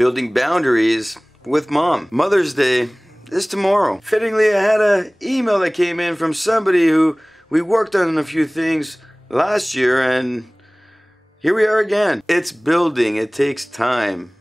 building boundaries with mom. Mother's Day is tomorrow. Fittingly, I had an email that came in from somebody who we worked on a few things last year and here we are again. It's building, it takes time.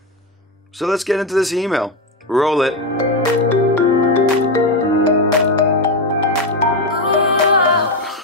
So let's get into this email. Roll it.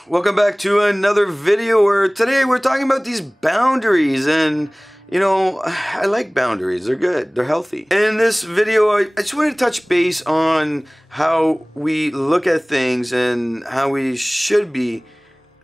Welcome back to another video where today we're talking about these boundaries and you know, I like boundaries. They're good. They're healthy. In this video, I, just wanted to touch base on how we look at things and how we should be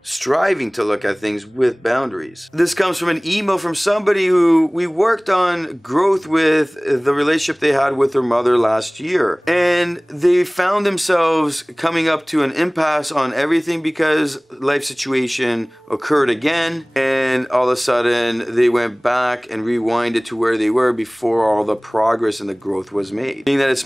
striving to look at things with boundaries. This comes from an email from somebody who we worked on growth with uh, the relationship they had with their mother last year. And they found themselves coming up to an impasse on everything because life situation occurred again and all of a sudden they went back and rewinded to where they were before all the progress and the growth was made. Being that it's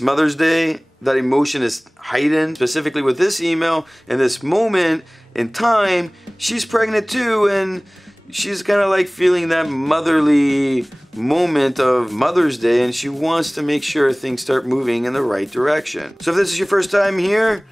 Mother's Day, that emotion is heightened, specifically with this email in this moment in time, she's pregnant too, and she's kind of like feeling that motherly moment of Mother's Day, and she wants to make sure things start moving in the right direction. So if this is your first time here,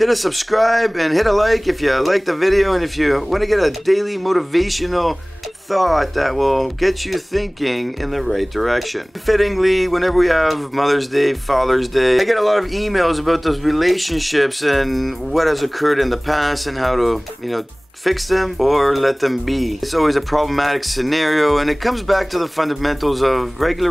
hit a subscribe and hit a like if you like the video and if you want to get a daily motivational thought that will get you thinking in the right direction. Fittingly, whenever we have Mother's Day, Father's Day, I get a lot of emails about those relationships and what has occurred in the past and how to, you know, fix them or let them be. It's always a problematic scenario and it comes back to the fundamentals of regular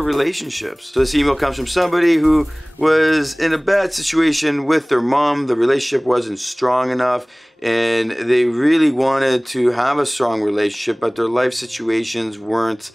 relationships. So this email comes from somebody who was in a bad situation with their mom. The relationship wasn't strong enough and they really wanted to have a strong relationship, but their life situations weren't.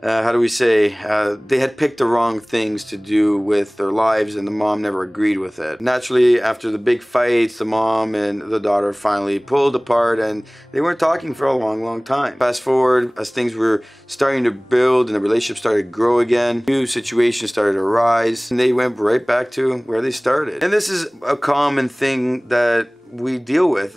Uh, how do we say, uh, they had picked the wrong things to do with their lives and the mom never agreed with it. Naturally, after the big fights, the mom and the daughter finally pulled apart and they weren't talking for a long, long time. Fast forward, as things were starting to build and the relationship started to grow again, new situations started to arise and they went right back to where they started. And this is a common thing that we deal with.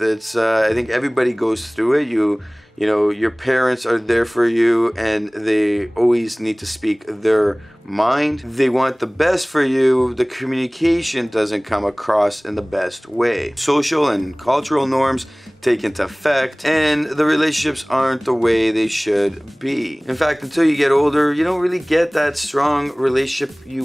It's uh, I think everybody goes through it. You you know your parents are there for you and they always need to speak their mind. They want the best for you. The communication doesn't come across in the best way. Social and cultural norms take into effect and the relationships aren't the way they should be. In fact, until you get older, you don't really get that strong relationship you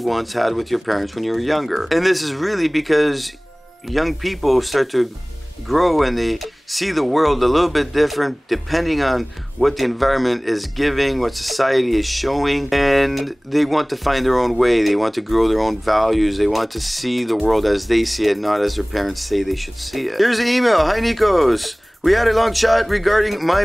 once had with your parents when you were younger. And this is really because young people start to grow and they see the world a little bit different depending on what the environment is giving, what society is showing, and they want to find their own way. They want to grow their own values. They want to see the world as they see it, not as their parents say they should see it. Here's the email. Hi, Nikos. We had a long chat regarding my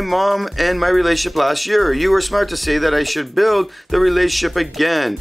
mom and my relationship last year. You were smart to say that I should build the relationship again.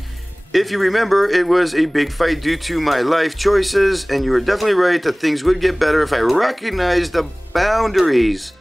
If you remember, it was a big fight due to my life choices, and you were definitely right that things would get better if I recognized the boundaries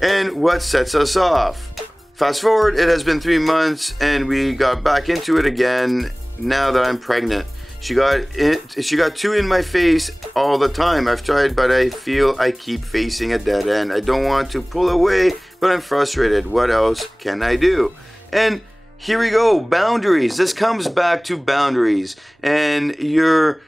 and what sets us off. Fast forward, it has been three months, and we got back into it again now that I'm pregnant. She got it, she got two in my face all the time. I've tried, but I feel I keep facing a dead end. I don't want to pull away, but I'm frustrated. What else can I do? And here we go, boundaries. This comes back to boundaries. And you're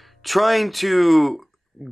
trying to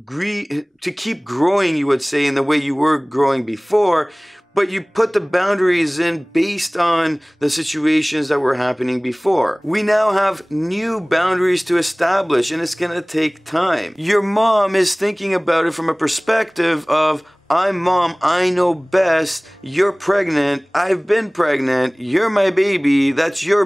to keep growing, you would say, in the way you were growing before, but you put the boundaries in based on the situations that were happening before. We now have new boundaries to establish and it's gonna take time. Your mom is thinking about it from a perspective of I'm mom, I know best. You're pregnant. I've been pregnant. You're my baby. That's your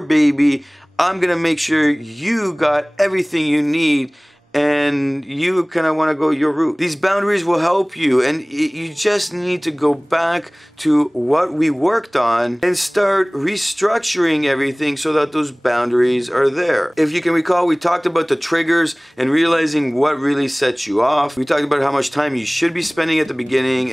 baby. I'm gonna make sure you got everything you need and you kind of want to go your route. These boundaries will help you and you just need to go back to what we worked on and start restructuring everything so that those boundaries are there. If you can recall, we talked about the triggers and realizing what really sets you off. We talked about how much time you should be spending at the beginning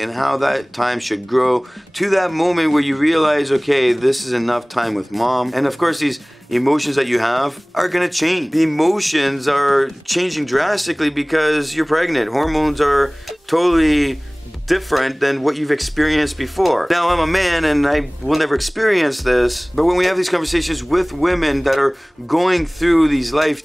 and how that time should grow to that moment where you realize, okay, this is enough time with mom. And of course, these emotions that you have are gonna change. The emotions are changing drastically because you're pregnant. Hormones are totally different than what you've experienced before. Now, I'm a man and I will never experience this, but when we have these conversations with women that are going through these life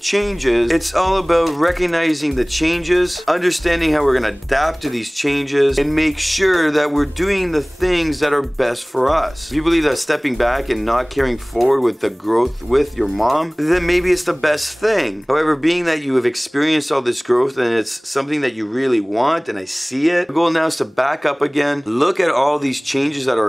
changes, it's all about recognizing the changes, understanding how we're gonna adapt to these changes, and make sure that we're doing the things that are best for us. If you believe that stepping back and not carrying forward with the growth with your mom, then maybe it's the best thing. However, being that you have experienced all this growth and it's something that you really want and I see it, the goal now is to back up again, look at all these changes that are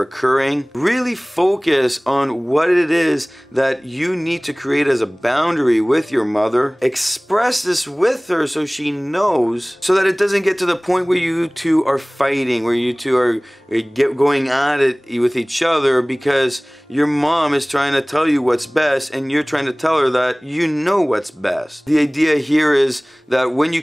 occurring, really focus on what it is that you need to create as a boundary with your mother, express this with her so she knows, so that it doesn't get to the point where you two are fighting, where you two are eh, get going at it with each other because your mom is trying to tell you what's best and you're trying to tell her that you know what's best. The idea here is that when you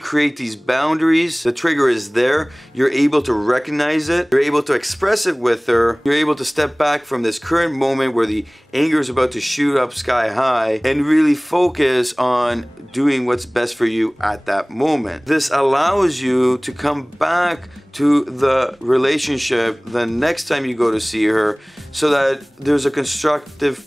create these boundaries, the trigger is there, you're able to recognize it, you're able to express it with her, you're able to step back from this current moment where the anger is about to shoot up sky high and really focus on doing what's best for you at that moment. This allows you to come back to the relationship the next time you go to see her so that there's a constructive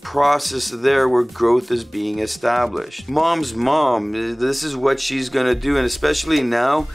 process there where growth is being established. Mom's mom, this is what she's gonna do, and especially now,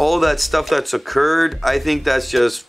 all that stuff that's occurred, I think that's just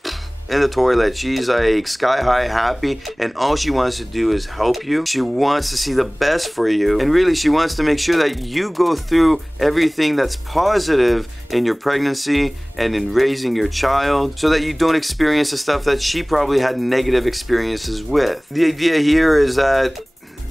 in the toilet. She's like sky high happy and all she wants to do is help you. She wants to see the best for you and really she wants to make sure that you go through everything that's positive in your pregnancy and in raising your child so that you don't experience the stuff that she probably had negative experiences with. The idea here is that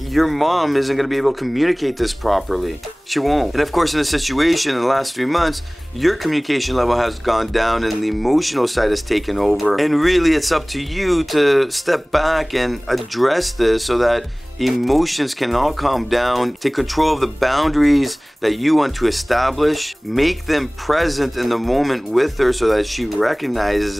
your mom isn't going to be able to communicate this properly. She won't. And of course, in the situation in the last three months, your communication level has gone down and the emotional side has taken over. And really, it's up to you to step back and address this so that emotions can all calm down, take control of the boundaries that you want to establish, make them present in the moment with her so that she recognizes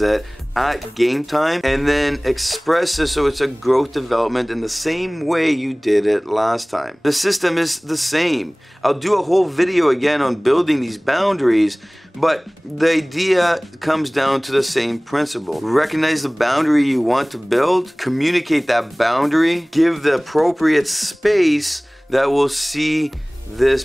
it at game time and then express it so it's a growth development in the same way you did it last time. The system is the same. I'll do a whole video again on building these boundaries but the idea comes down to the same principle. Recognize the boundary you want to build, communicate that boundary, give the appropriate space that will see this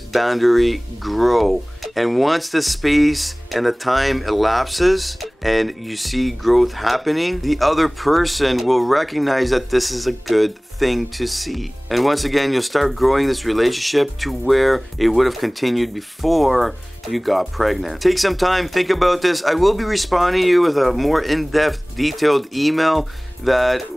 boundary grow. And once the space and the time elapses and you see growth happening, the other person will recognize that this is a good thing to see. And once again, you'll start growing this relationship to where it would have continued before you got pregnant. Take some time, think about this. I will be responding to you with a more in-depth, detailed email that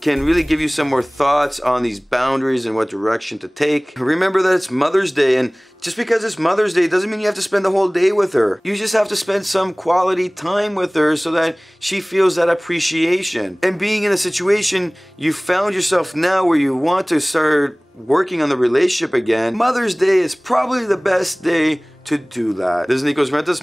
can really give you some more thoughts on these boundaries and what direction to take. Remember that it's Mother's Day and just because it's Mother's Day doesn't mean you have to spend the whole day with her. You just have to spend some quality time with her so that she feels that appreciation. And being in a situation you found yourself now where you want to start working on the relationship again, Mother's Day is probably the best day to do that. This is Nikos Rentas,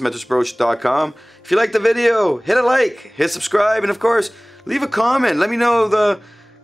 mentorapproach.com. If you like the video, hit a like, hit subscribe, and of course, leave a comment. Let me know the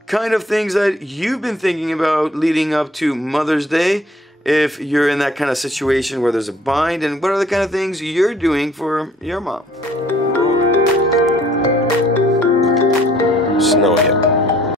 kind of things that you've been thinking about leading up to Mother's Day if you're in that kind of situation where there's a bind and what are the kind of things you're doing for your mom.